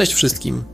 Cześć wszystkim.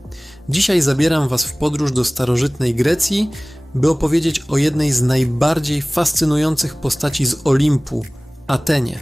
Dzisiaj zabieram Was w podróż do starożytnej Grecji, by opowiedzieć o jednej z najbardziej fascynujących postaci z Olimpu Atenie.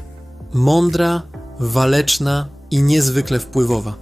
Mądra, waleczna i niezwykle wpływowa.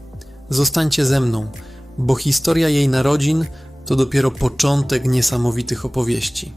Zostańcie ze mną, bo historia jej narodzin to dopiero początek niesamowitych opowieści.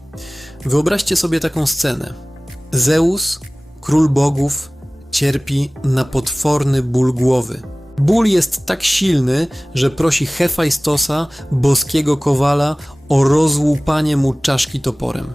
Wyobraźcie sobie taką scenę. Zeus, król bogów, cierpi na potworny ból głowy. Ból jest tak silny, że prosi Hefajstosa, boskiego kowala, o rozłupanie mu czaszki toporem.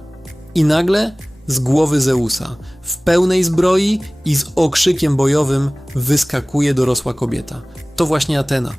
I nagle z głowy Zeusa, w pełnej zbroi i z okrzykiem bojowym wyskakuje dorosła kobieta. To właśnie Atena.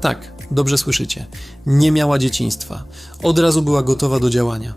Tak, dobrze słyszycie. Nie miała dzieciństwa. Od razu była gotowa do działania.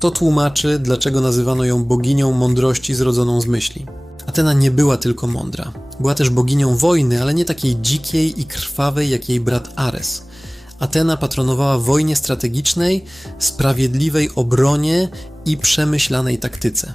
To tłumaczy, dlaczego nazywano ją boginią mądrości zrodzoną z myśli. Atena nie była tylko mądra. Była też boginią wojny, ale nie takiej dzikiej i krwawej jak jej brat Ares. Atena patronowała wojnie strategicznej, sprawiedliwej obronie i przemyślanej taktyce.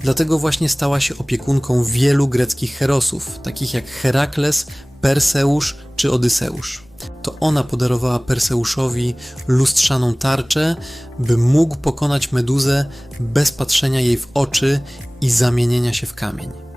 Dlatego właśnie stała się opiekunką wielu greckich herosów, takich jak Herakles, Perseusz czy Odyseusz. To ona podarowała Perseuszowi lustrzaną tarczę, by mógł pokonać Meduzę bez patrzenia jej w oczy i zamienienia się w kamień.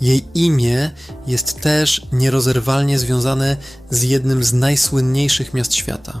Jej imię jest też nierozerwalnie związane z jednym z najsłynniejszych miast świata.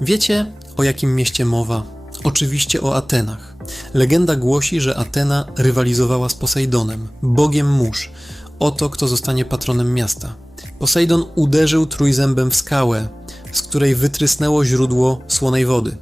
Wiecie, o jakim mieście mowa? Oczywiście o Atenach. Legenda głosi, że Atena rywalizowała z Posejdonem, bogiem mórz, o to, kto zostanie patronem miasta. Posejdon uderzył trójzębem w skałę, z której wytrysnęło źródło słonej wody.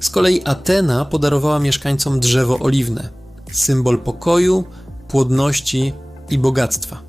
Z kolei Atena podarowała mieszkańcom drzewo oliwne, symbol pokoju, płodności i bogactwa.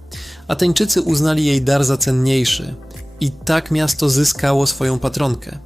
Ateńczycy uznali jej dar za cenniejszy i tak miasto zyskało swoją patronkę.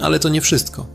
Ale to nie wszystko.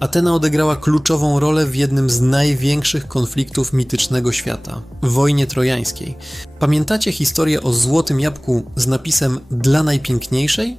Atena odegrała kluczową rolę w jednym z największych konfliktów mitycznego świata wojnie trojańskiej. Pamiętacie historię o złotym jabłku z napisem dla najpiękniejszej?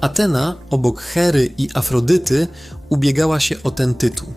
Atena, obok Hery i Afrodyty, ubiegała się o ten tytuł.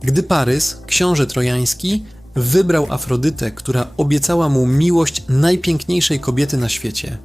Gdy Parys, książę trojański, wybrał Afrodytę, która obiecała mu miłość najpiękniejszej kobiety na świecie,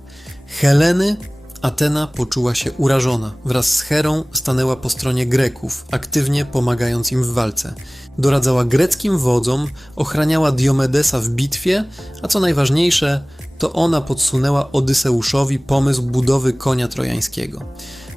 Heleny, Atena poczuła się urażona. Wraz z Herą stanęła po stronie Greków, aktywnie pomagając im w walce. Doradzała greckim wodzom, ochraniała Diomedesa w bitwie, a co najważniejsze, to ona podsunęła Odyseuszowi pomysł budowy konia trojańskiego.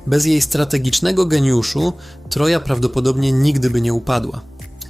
Bez jej strategicznego geniuszu Troja prawdopodobnie nigdy by nie upadła.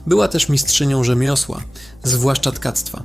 Była też mistrzynią rzemiosła, zwłaszcza tkactwa.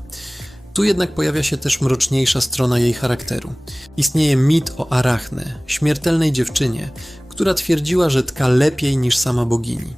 Tu jednak pojawia się też mroczniejsza strona jej charakteru. Istnieje mit o Arachne, śmiertelnej dziewczynie, która twierdziła, że tka lepiej niż sama bogini.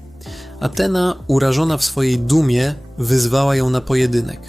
Atena, urażona w swojej dumie, wyzwała ją na pojedynek.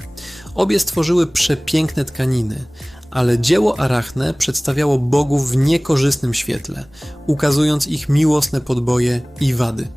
Obie stworzyły przepiękne tkaniny, ale dzieło Arachne przedstawiało bogów w niekorzystnym świetle, ukazując ich miłosne podboje i wady.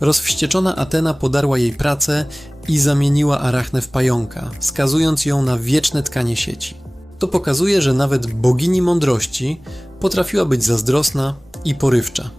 Rozwścieczona Atena podarła jej pracę i zamieniła Arachnę w pająka, skazując ją na wieczne tkanie sieci. To pokazuje, że nawet bogini mądrości potrafiła być zazdrosna i porywcza.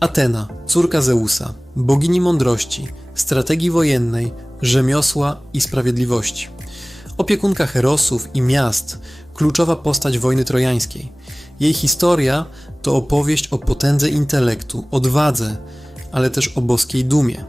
Atena, córka Zeusa, bogini mądrości, strategii wojennej, rzemiosła i sprawiedliwości. Opiekunka herosów i miast, kluczowa postać wojny trojańskiej. Jej historia to opowieść o potędze intelektu, odwadze, ale też o boskiej dumie.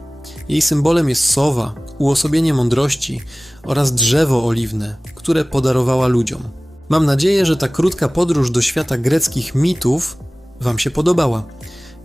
Jej symbolem jest sowa, uosobienie mądrości oraz drzewo oliwne, które podarowała ludziom. Mam nadzieję, że ta krótka podróż do świata greckich mitów Wam się podobała.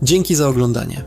Dzięki za oglądanie.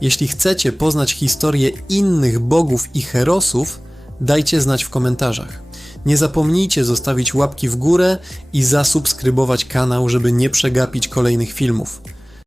Jeśli chcecie poznać historię innych bogów i herosów, dajcie znać w komentarzach. Nie zapomnijcie zostawić łapki w górę i zasubskrybować kanał, żeby nie przegapić kolejnych filmów.